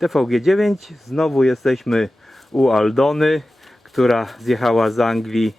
TVG9. Znowu jesteśmy u Aldony, która zjechała z Anglii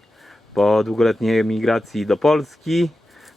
po długoletniej emigracji do Polski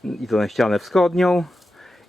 i to na ścianę wschodnią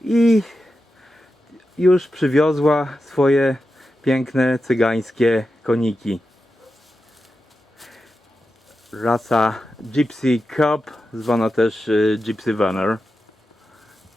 i już przywiozła swoje piękne cygańskie koniki. Rasa Gypsy Cub, zwana też y, Gypsy Vanner.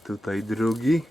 Tutaj drugi.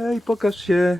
Ej, pokaż się.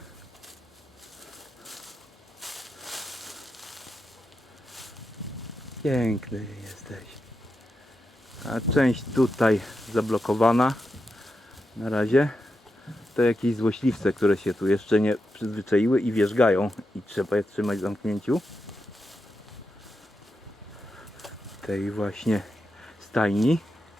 Piękny jesteś. A część tutaj zablokowana. Na razie. To jakieś złośliwce, które się tu jeszcze nie przyzwyczaiły i wierzgają. I trzeba je trzymać w zamknięciu. Tej właśnie stajni.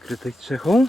Krytej strzechą.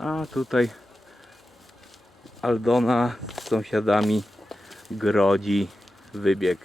A tutaj Aldona z sąsiadami grodzi wybieg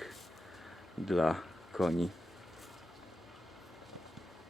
dla koni.